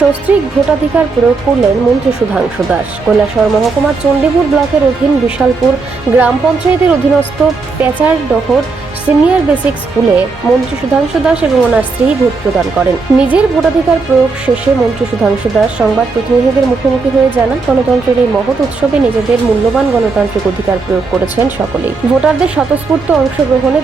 সস্ত্রীক ভোটাধিকার প্রয়োগ করলেন মন্ত্রী সুধাংশু দাস। কৈলাসহর মহকুমার চণ্ডীপুর ব্লকের অধীন বিশালপুর গ্রাম পঞ্চায়েতের অধীনস্থ পেচারডহর সিনিয়র বেসিক স্কুলে মন্ত্রী সুধাংশু দাস এবং ওনার স্ত্রী ভোট প্রদান করেন। নিজের ভোটাধিকার প্রয়োগ শেষে মন্ত্রী সুধাংশু দাস সংবাদ প্রতিনিধিদের মুখোমুখি হয়ে জানান, গণতন্ত্রের এই মহৎ উৎসবে নিজেদের মূল্যবান গণতান্ত্রিক অধিকার প্রয়োগ করেছেন সকলেই। ভোটারদের স্বতঃস্ফূর্ত অংশগ্রহণে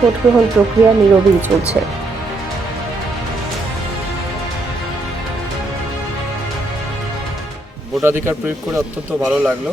ভোট গ্রহণ প্রক্রিয়া নিরবিল চলছে। ভোটাধিকার প্রয়োগ করে অত্যন্ত ভালো লাগল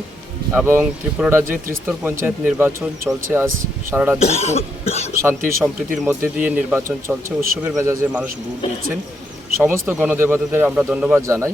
এবং ত্রিপুরা রাজ্যে ত্রিস্তর পঞ্চায়েত নির্বাচন চলছে আজ সারা রাজ্যে। খুব শান্তি সম্প্রীতির মধ্যে দিয়ে নির্বাচন চলছে। উৎসবের মেজাজে মানুষ ভোট দিচ্ছেন সমস্ত গণদেবতাদের আমরা ধন্যবাদ জানাই।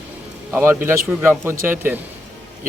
আমার বিলাসপুর গ্রাম পঞ্চায়েতের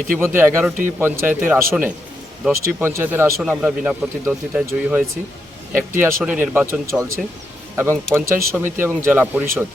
ইতিমধ্যে এগারোটি পঞ্চায়েতের আসনে, দশটি পঞ্চায়েতের আসন আমরা বিনা প্রতিদ্বন্দ্বিতায় জয়ী হয়েছি। একটি আসনে নির্বাচন চলছে এবং পঞ্চায়েত সমিতি এবং জেলা পরিষদ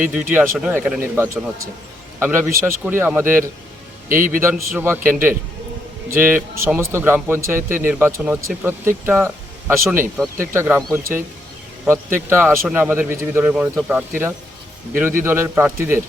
এই দুইটি আসনেও এখানে নির্বাচন হচ্ছে। আমরা বিশ্বাস করি আমাদের এই বিধানসভা কেন্দ্রের যে সমস্ত গ্রাম পঞ্চায়েতে নির্বাচন হচ্ছে, প্রত্যেকটা আসনেই, প্রত্যেকটা গ্রাম পঞ্চায়েত, প্রত্যেকটা আসনে আমাদের বিজেপি দলের মনোনীত প্রার্থীরা, বিরোধী দলের প্রার্থীদের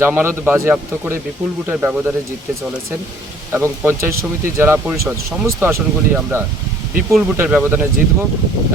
জামানত বাজেয়াপ্ত করে বিপুল ভোটের ব্যবধানে জিততে চলেছেন এবং পঞ্চায়েত সমিতি, জেলা পরিষদ, সমস্ত আসনগুলি আমরা বিপুল ভোটের ব্যবধানে জিতব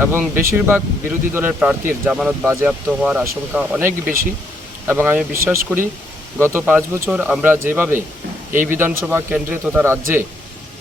এবং বেশিরভাগ বিরোধী দলের প্রার্থীর জামানত বাজেয়াপ্ত হওয়ার আশঙ্কা অনেক বেশি এবং আমি বিশ্বাস করি, গত পাঁচ বছর আমরা যেভাবে এই বিধানসভা কেন্দ্রে তথা রাজ্যে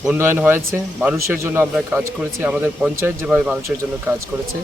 উন্নয়ন হয়েছে। মানুষের জন্য আমরা কাজ করেছি, আমাদের পঞ্চায়েত যেভাবে মানুষের জন্য কাজ করেছে,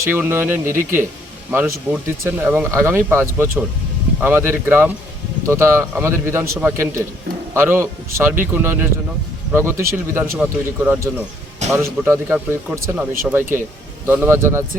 সেই উন্নয়নের নিরিখে মানুষ ভোট দিচ্ছেন এবং আগামী পাঁচ বছর আমাদের গ্রাম তথা আমাদের বিধানসভা কেন্দ্রের আরও সার্বিক উন্নয়নের জন্য, প্রগতিশীল বিধানসভা তৈরি করার জন্য মানুষ ভোটাধিকার প্রয়োগ করছেন। আমি সবাইকে ধন্যবাদ জানাচ্ছি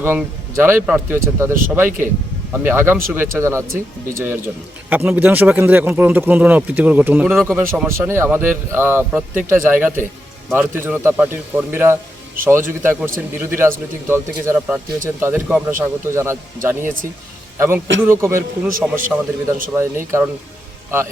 এবং যারাই প্রার্থী হয়েছেন, তাদের সবাইকে আমি আগাম শুভেচ্ছা জানাচ্ছি বিজয়ের জন্য। আপনার বিধানসভা কেন্দ্রে এখন পর্যন্ত কোনো ধরনের অপ্রীতিকর ঘটনা? কোনো রকমের সমস্যা নেই। আমাদের প্রত্যেকটা জায়গাতে ভারতীয় জনতা পার্টির কর্মীরা সহযোগিতা করছেন। বিরোধী রাজনৈতিক দল থেকে যারা প্রার্থী হয়েছেন তাদেরকেও আমরা স্বাগত জানা জানিয়েছি। এবং কোনো রকমের কোনো সমস্যা আমাদের বিধানসভায় নেই। কারণ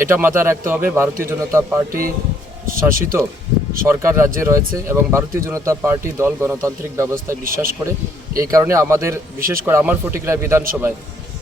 এটা মাথায় রাখতে হবে ভারতীয় জনতা পার্টি শাসিত সরকার রাজ্যে রয়েছে এবং ভারতীয় জনতা পার্টি দল গণতান্ত্রিক ব্যবস্থায় বিশ্বাস করে। এই কারণে আমাদের বিশেষ করে আমার ফটিকরা বিধানসভায়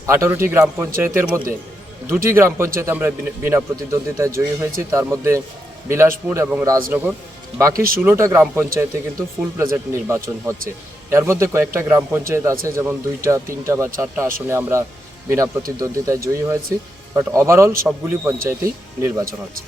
আঠারোটি গ্রাম পঞ্চায়েতের মধ্যে দুটি গ্রাম পঞ্চায়েত আমরা বিনা- বিনা প্রতিদ্বন্দ্বিতায় জয়ী হয়েছি। তার মধ্যে বিলাসপুর এবং রাজনগর। বাকি ষোলোটা গ্রাম পঞ্চায়েতে কিন্তু ফুল প্রেজেন্ট নির্বাচন হচ্ছে। এর মধ্যে কয়েকটা গ্রাম পঞ্চায়েত আছে, যেমন দুইটা, তিনটা বা চারটা আসনে আমরা বিনা প্রতিদ্বন্দ্বিতায় জয়ী হয়েছি। বাট ওভারঅল সবগুলি পঞ্চায়েতেই নির্বাচন হচ্ছে।